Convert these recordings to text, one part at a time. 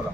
बोला.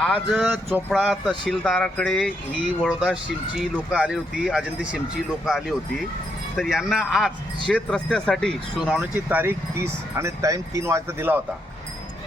आज चोपडा तहसीलदाराकडे ही वडोदा शिमची लोकं आली होती अजंती शिमची लोकं आली होती. तर यांना आज शेत रस्त्यासाठी सुनावणीची तारीख तीस आणि टाईम तीन वाजता दिला होता.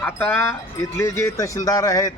आता इथले जे तहसीलदार आहेत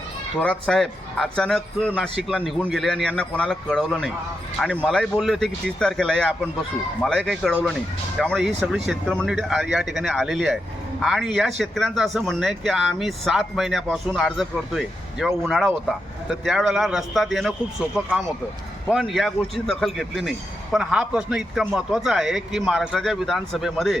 थोरात साहेब अचानक नाशिकला निघून गेले आणि यांना कोणाला कळवलं नाही. आणि मलाही बोलले होते की तीस तारखेला या आपण बसू. मलाही काही कळवलं नाही. त्यामुळे ही सगळी शेतकरी मंडळी या ठिकाणी आलेली आहे. आणि या शेतकऱ्यांचं असं म्हणणं आहे की आम्ही सात महिन्यापासून अर्ज करतोय. जेव्हा उन्हाळा होता तर त्यावेळेला रस्ता देणं खूप सोपं काम होतं. पण या गोष्टीची दखल घेतली नाही. पण हा प्रश्न इतका महत्त्वाचा आहे की महाराष्ट्राच्या विधानसभेमध्ये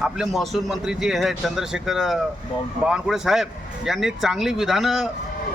आपले महसूल मंत्री जे आहेत चंद्रशेखर बावनकुळे साहेब यांनी चांगली विधानं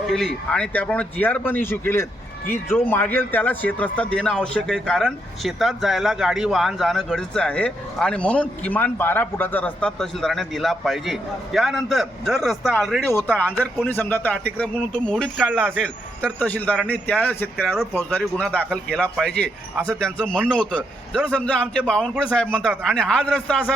केली आणि त्याप्रमाणे जी आर पण इश्यू केलेत. की जो मागेल त्याला शेतरस्ता देणं आवश्यक आहे कारण शेतात जायला गाडी वाहन जाणं गरजेचं आहे आणि म्हणून किमान बारा फुटाचा रस्ता तहसीलदाराने दिला पाहिजे. त्यानंतर जर रस्ता ऑलरेडी होता आणि जर कोणी समजा तर अतिक्रम म्हणून तो मोडीत काढला असेल तर तहसीलदारांनी त्या शेतकऱ्यावर फौजदारी गुन्हा दाखल केला पाहिजे असं त्यांचं म्हणणं होतं. जर समजा आमचे बावनकुळे साहेब म्हणतात आणि हाच रस्ता असा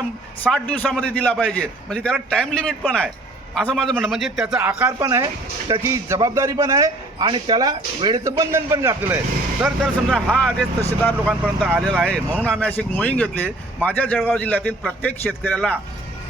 साठ दिवसामध्ये दिला पाहिजे म्हणजे त्याला टाईम लिमिट पण आहे. असं माझं म्हणणं. म्हणजे त्याचा आकार पण आहे त्याची जबाबदारी पण आहे आणि त्याला वेळेचं बंधन पण घातलेलं आहे. तर जर समजा हा आदेश तहसीलदार लोकांपर्यंत आलेला आहे. म्हणून आम्ही अशी एक मोहीम घेतली. माझ्या जळगाव जिल्ह्यातील प्रत्येक शेतकऱ्याला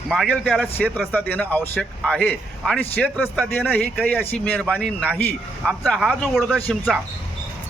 मागेल त्याला शेत रस्ता देणं आवश्यक आहे. आणि शेत रस्ता देणं ही काही अशी मेहरबानी नाही. आमचा हा जो वडोदा शिमचा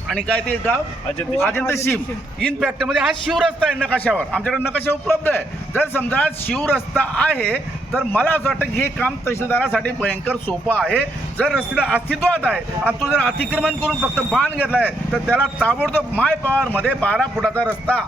आणि काय ते गाव? अजंती. शिव इनमध्ये हा शिवरस्ता आहे नकाशावर. आमच्याकडे नकाशा उपलब्ध आहे. जर समजा शिवरस्ता आहे तर मला असं वाटतं की हे काम तहसीलदारासाठी भयंकर सोपं आहे. जर रस्त्याला अस्तित्वात आहे आणि तो जर अतिक्रमण करून फक्त बाण घेतला आहे तर त्याला ताबडतोब माय पॉवरमध्ये बारा फुटाचा रस्ता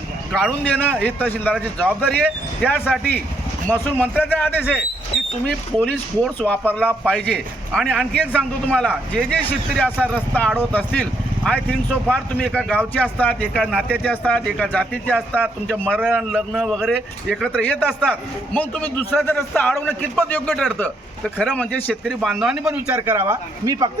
काढून देणं ही तहसीलदाराची जबाबदारी आहे. त्यासाठी महसूल मंत्र्याचा आदेश आहे की तुम्ही पोलीस फोर्स वापरला पाहिजे. आणि आणखी एक सांगतो तुम्हाला जे जे शेतकरी असा रस्ता अडवत असतील आय थिंक सो फार तुम्ही एका गावचे असतात एका नात्याचे असतात एका जातीचे असतात तुमच्या मरण लग्न वगैरे एकत्र येत असतात. मग तुम्ही दुसऱ्याचा रस्ता अडवणं कितपत योग्य ठरतं? तर खरं म्हणजे शेतकरी बांधवांनी पण विचार करावा. मी फक्त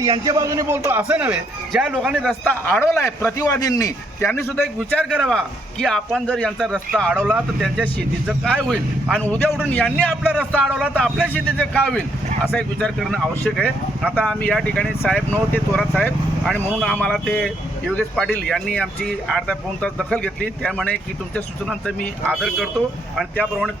यांच्या बाजूने बोलतो असं नव्हे ज्या लोकांनी रस्ता अडवला आहे प्रतिवादींनी त्यांनी सुद्धा एक विचार करावा की आपण जर यांचा रस्ता अडवला तर त्यांच्या शेतीचं काय होईल? आणि उद्या उठून यांनी आपला रस्ता अडवला तर आपल्या शेतीचं काय होईल? असा एक विचार करणं आवश्यक आहे. आता आम्ही या ठिकाणी साहेब नव्हते थोरात साहेब. आणि म्हणून आम्हाला ते योगेश पाटील यांनी आमची अर्धा पाऊण तास दखल घेतली. त्या म्हणे की तुमच्या सूचनांचा मी आदर करतो आणि त्याप्रमाणे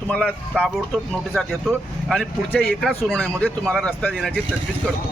तुम्हाला ताबडतोब नोटिसा देतो आणि पुढच्या एका सुनावणीमध्ये तुम्हाला रस्ता देण्याची तजवीज करतो.